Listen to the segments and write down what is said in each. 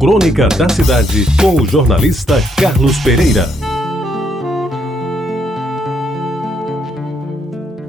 Crônica da Cidade, com o jornalista Carlos Pereira.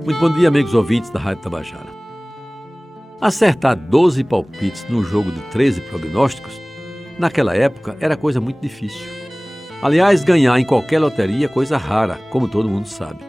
Muito bom dia, amigos ouvintes da Rádio Tabajara. Acertar 12 palpites no jogo de 13 prognósticos, naquela época, era coisa muito difícil. Aliás, ganhar em qualquer loteria é coisa rara, como todo mundo sabe.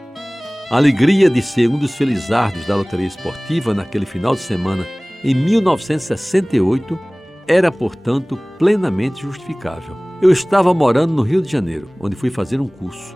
A alegria de ser um dos felizardos da loteria esportiva naquele final de semana em 1968 era, portanto, plenamente justificável. Eu estava morando no Rio de Janeiro, onde fui fazer um curso.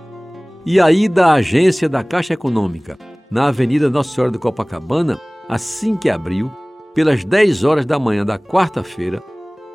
E aí, da agência da Caixa Econômica, na Avenida Nossa Senhora de Copacabana, assim que abriu, pelas 10 horas da manhã da quarta-feira,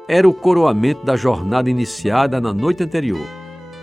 era o coroamento da jornada iniciada na noite anterior,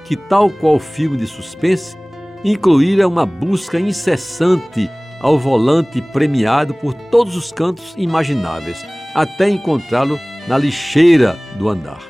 que, tal qual filme de suspense, incluíra uma busca incessante ao volante premiado por todos os cantos imagináveis, até encontrá-lo na lixeira do andar.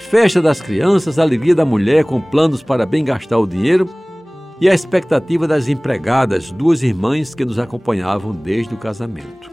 Festa das crianças, alegria da mulher com planos para bem gastar o dinheiro e a expectativa das empregadas, duas irmãs que nos acompanhavam desde o casamento.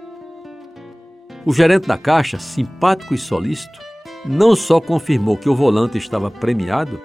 O gerente da caixa, simpático e solícito, não só confirmou que o volante estava premiado,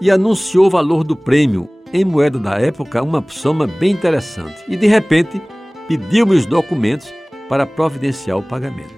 e anunciou o valor do prêmio, em moeda da época, uma soma bem interessante, e de repente pediu-me os documentos para providenciar o pagamento.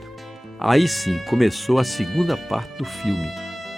Aí sim começou a segunda parte do filme,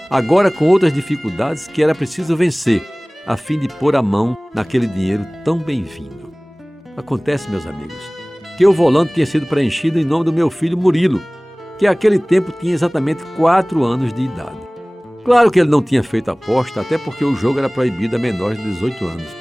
agora com outras dificuldades que era preciso vencer, a fim de pôr a mão naquele dinheiro tão bem-vindo. Acontece, meus amigos, que o volante tinha sido preenchido em nome do meu filho Murilo, que naquele tempo tinha exatamente quatro anos de idade. Claro que ele não tinha feito aposta, até porque o jogo era proibido a menores de 18 anos.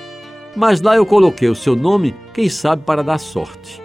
Mas lá eu coloquei o seu nome, quem sabe para dar sorte.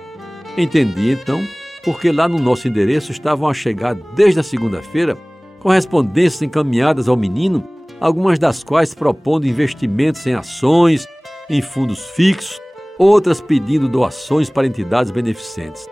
Entendi então porque lá no nosso endereço estavam a chegar desde a segunda-feira correspondências encaminhadas ao menino, algumas das quais propondo investimentos em ações, em fundos fixos, outras pedindo doações para entidades beneficentes.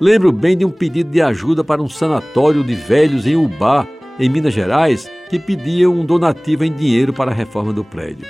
Lembro bem de um pedido de ajuda para um sanatório de velhos em Ubá, em Minas Gerais, que pedia um donativo em dinheiro para a reforma do prédio.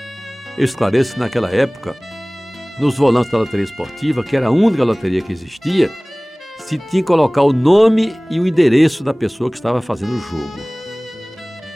Eu esclareço que naquela época, nos volantes da loteria esportiva, que era a única loteria que existia, se tinha que colocar o nome e o endereço da pessoa que estava fazendo o jogo.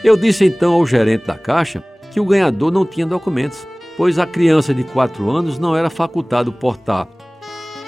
Eu disse então ao gerente da caixa que o ganhador não tinha documentos, pois a criança de 4 anos não era facultado portar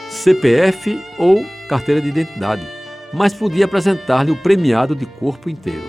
CPF ou carteira de identidade, mas podia apresentar-lhe o premiado de corpo inteiro.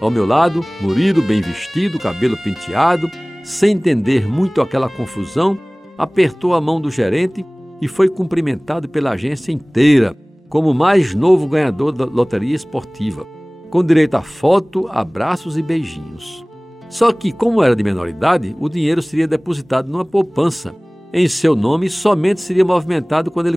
Ao meu lado, Murilo, bem vestido, cabelo penteado, sem entender muito aquela confusão, apertou a mão do gerente e foi cumprimentado pela agência inteira, como mais novo ganhador da loteria esportiva, com direito a foto, abraços e beijinhos. Só que, como era de menor idade, o dinheiro seria depositado numa poupança. Em seu nome, somente seria movimentado quando ele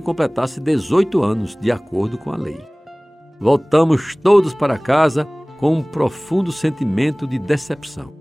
completasse 18 anos, de acordo com a lei. Voltamos todos para casa com um profundo sentimento de decepção.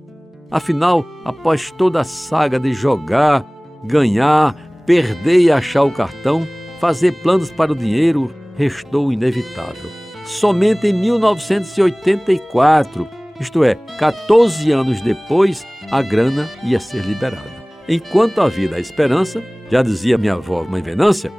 Afinal, após toda a saga de jogar, ganhar, perder e achar o cartão, fazer planos para o dinheiro, restou inevitável. Somente em 1984, isto é, 14 anos depois, a grana ia ser liberada. Enquanto havia a esperança, já dizia minha avó, mãe Venância,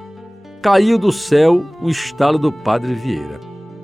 caiu do céu o estalo do padre Vieira.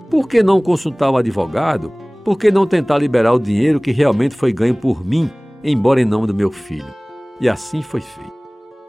Por que não consultar o advogado? Por que não tentar liberar o dinheiro que realmente foi ganho por mim, embora em nome do meu filho? E assim foi feito.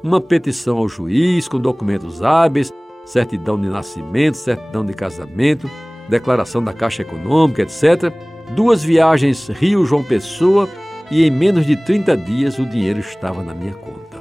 Uma petição ao juiz com documentos hábeis certidão de nascimento, certidão de casamento, declaração da Caixa Econômica, etc. Duas viagens Rio-João Pessoa e em menos de 30 dias o dinheiro estava na minha conta.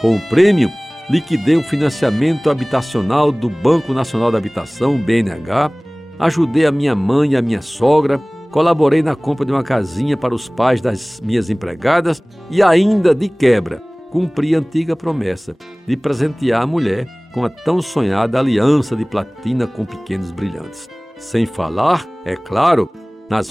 Com o prêmio, liquidei um financiamento habitacional do Banco Nacional da Habitação, BNH, ajudei a minha mãe e a minha sogra, colaborei na compra de uma casinha para os pais das minhas empregadas e ainda de quebra cumpri a antiga promessa de presentear a mulher com a tão sonhada aliança de platina com pequenos brilhantes. Sem falar, é claro, nas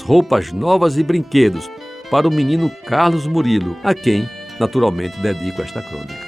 roupas novas e brinquedos para o menino Carlos Murilo, a quem, naturalmente, dedico esta crônica.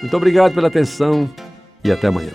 Muito obrigado pela atenção e até amanhã.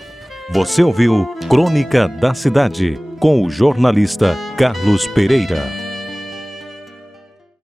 Você ouviu Crônica da Cidade com o jornalista Carlos Pereira.